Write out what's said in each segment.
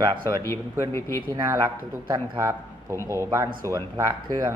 กราบสวัสดีเพื่อนๆพี่ๆที่น่ารักทุก ๆ ท่านครับ ผมโอบ้านสวนพระเครื่อง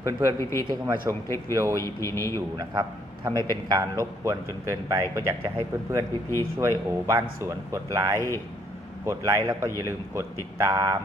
เพื่อนๆพี่ๆที่เข้ามาชมคลิปวิดีโอ EP นี้อยู่นะครับ ถ้าไม่เป็นการรบกวนจนเกินไป ก็อยากจะให้เพื่อนๆพี่ๆช่วยโอบ้านสวนกดไลค์กดไลค์แล้วก็อย่าลืมกดติดตาม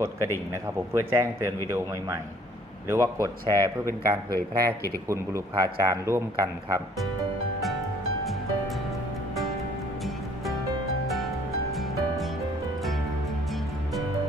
กดกระดิ่งนะครับ ผมเพื่อแจ้งเตือนวิดีโอใหม่ ๆ หรือว่ากดแชร์เพื่อเป็นการเผยแพร่กิตติคุณบุรุษาจารย์ร่วมกันครับ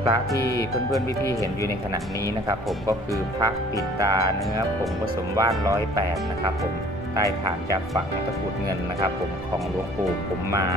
พระที่เพื่อนๆพี่ๆเห็นอยู่ในขณะนี้นะครับ ผมก็คือพระปิดตาเนื้อผงผสมว่านร้อยแปดนะครับ ผมใต้ฐานจากฝังตะกุดเงินนะครับ ผมของหลวงปู่ผมมา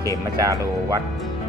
เขมจาโรวัด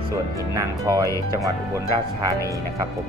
ส่วนหินนางคอย จังหวัดอุบลราชธานีนะครับ ผม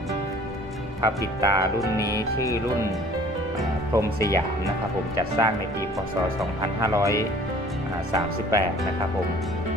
พระปิดตารุ่นนี้ชื่อรุ่น พรมสยามนะครับผมจัดสร้างในปีพศ 2538 นะครับผม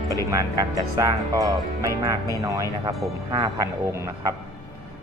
ปริมาณการจัดสร้างก็ไม่มากไม่น้อยนะครับผม 5,000 องค์นะครับ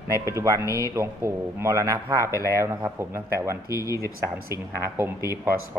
ในปัจจุบันนี้หลวงปู่มรณภาพไปแล้วนะครับผมตั้งแต่วันที่ 23 สิงหาคมปี พศ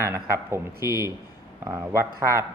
2545 นะครับผมที่วัดธาตุ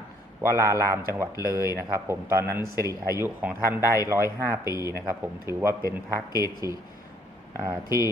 วรารามจังหวัดเลยนะครับผมตอนนั้นสิริอายุของท่านได้ 105 ปีนะครับผมถือว่าเป็นพระเกจิ ที่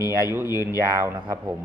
มีอายุยืนยาวนะครับผม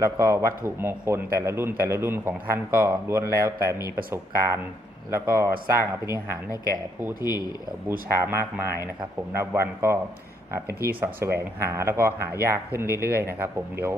แล้วก็วัตถุมงคลแต่ละรุ่นแต่ละรุ่นของท่านก็ล้วนแล้วแต่มีประสบการณ์ แล้วก็สร้างอภินิหารให้แก่ผู้ที่บูชามากมายนะครับ ผมนับวันก็เป็นที่สอแสวงหาแล้วก็หายากขึ้นเรื่อยๆนะครับ ผมเดี๋ยว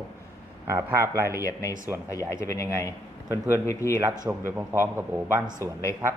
ภาพรายละเอียดในส่วนขยายจะเป็นยังไง เพื่อนๆพี่ๆรับชมไปพร้อมๆกับโอบ้านสวนเลยครับ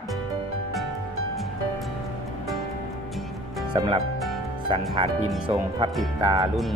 สำหรับ สันฐานพิมพ์ทรงพระปิดตารุ่น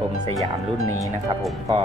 กรมสยามรุ่นนี้นะครับผมก็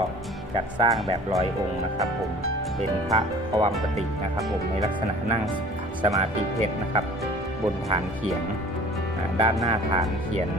จัดสร้างแบบร้อยองค์นะครับ ผมเป็นพระพวัมปตินะครับ ผมในลักษณะนั่งสมาธิเพชรนะครับ บนฐานเขียงด้านหน้าฐานเขียน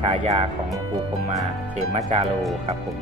ฉายาของหลวงปู่พรมมาเขมจาโรครับผม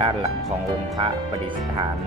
ด้านหลังขององค์พระประดิษฐาน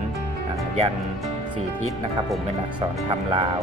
ยัน สี่ทิศนะครับผมเป็นอักษรทำลาว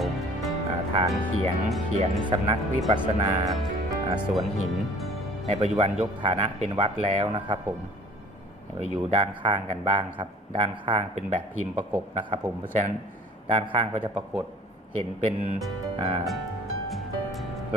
ฐานเขียงเขียนสำนักวิปัสนาสวนหิน ในปัจจุบันยกฐานะเป็นวัดแล้วนะครับผมไปอยู่ด้านข้างกันบ้างครับ ด้านข้างเป็นแบบพิมพ์ประกบนะครับผมเพราะฉะนั้นด้านข้างก็จะปรากฏเห็นเป็น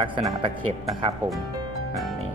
ลักษณะตะเข็บนะครับผมนี่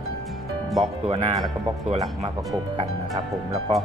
บล็อกตัวหน้าแล้วก็บล็อกตัวหลังมาประกบกันนะครับผมแล้วก็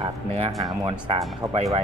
อัดเนื้อหามวลสารเข้าไปไว้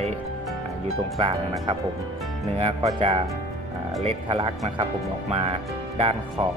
อยู่ตรงกลางนะครับผมเนื้อก็จะเล็ดทะลักนะครับ ผมออกมาด้านขอบ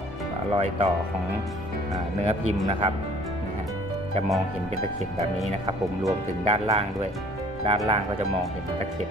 รอยต่อของเนื้อพิมพ์นะครับจะมองเห็นเป็นตะเข็บแบบนี้นะครับ ผมรวมถึงด้านล่างด้วย ด้านล่างก็จะมองเห็นตะเข็บ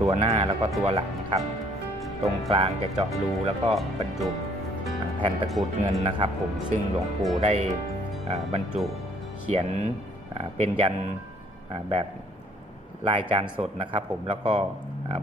ตัวหน้าแล้วก็ตัวหลังนะครับ ตรงกลางจะเจาะรูแล้วก็บรรจุแผ่นตะกรุดเงินนะครับ ผมซึ่งหลวงปู่ได้บรรจุเขียนเป็นยันแบบ ลายจานสดนะครับผมแล้วก็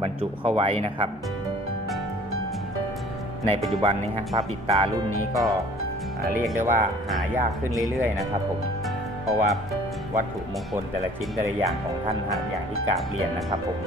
บรรจุเข้าไว้นะครับ ในปัจจุบันนี้ฮะพระปิดตารุ่นนี้ก็เรียกได้ว่าหายากขึ้นเรื่อย ๆ นะครับผมเพราะว่าวัตถุมงคลแต่ละชิ้นแต่ละอย่างของท่านฮะอย่างที่กราบเรียนนะครับผม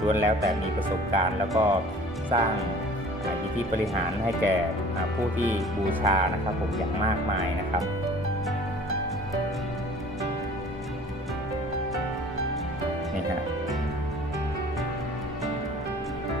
ล้วนแล้วแต่มีประสบการณ์ แล้วก็สร้างอิทธิปริหารให้แก่ผู้ที่บูชานะครับผมอย่างมากมายนะครับ นี่ฮะ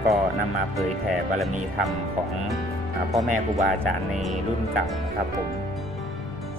ก็นำมาเผยแผ่บารมีธรรมของพ่อแม่ครูบาอาจารย์ในรุ่นเก่านะครับผม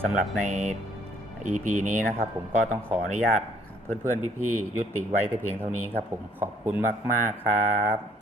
สำหรับใน EP นี้นะครับผมก็ต้องขออนุญาตเพื่อนๆพี่ๆยุติไว้แต่เพียงเท่านี้ครับผมขอบคุณมากๆครับ